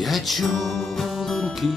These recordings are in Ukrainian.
Я чую лунки,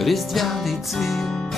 різдвяний дзвін,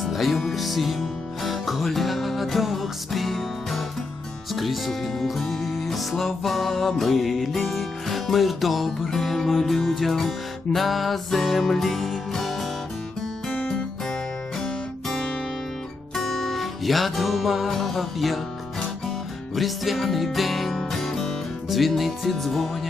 знайомий всім колядок спів, скрізь линули слова милі, мир добрим людям на землі. Я думав, як в різдвяний день дзвіниці дзвонять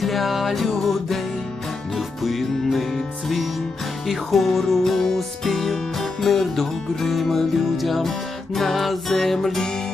для людей, невпинний дзвін і хору спів, мир добрим людям на землі.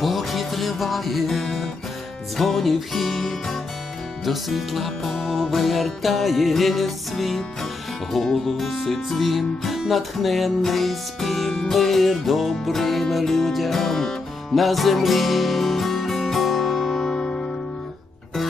Поки триває дзвонів хід, до світла повертає світ, голоси дзвін, натхненний спів, мир добрим людям на землі.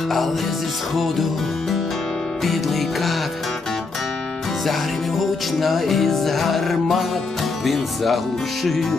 Але зі сходу підлий кат Загримів гучно із гармат. Він заглушив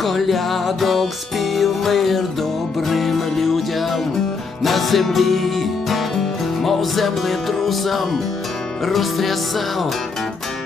колядок спів мир добрим людям на землі, мов землетрусом розтрясав,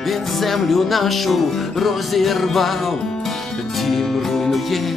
він землю нашу розірвав, дім руйнує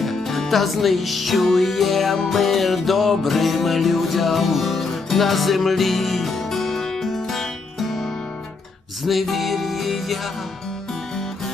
та знищує мир добрим людям на землі. В зневір'ї я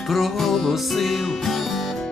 проголосив,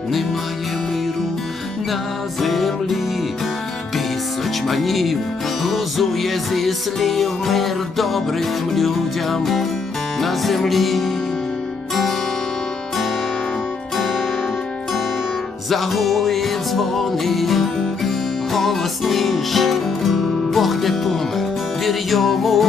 немає миру на землі, біс глузує зі слів мир добрим людям на землі. Загули дзвони голосніш, Бог не помер, вір йому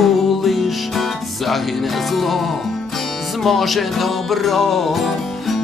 лиш. Загине зло, зможе добро,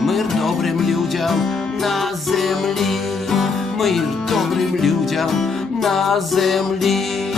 мир добрим людям на землі, мир добрим людям на землі,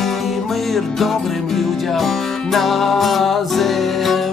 мир добрим людям на землі.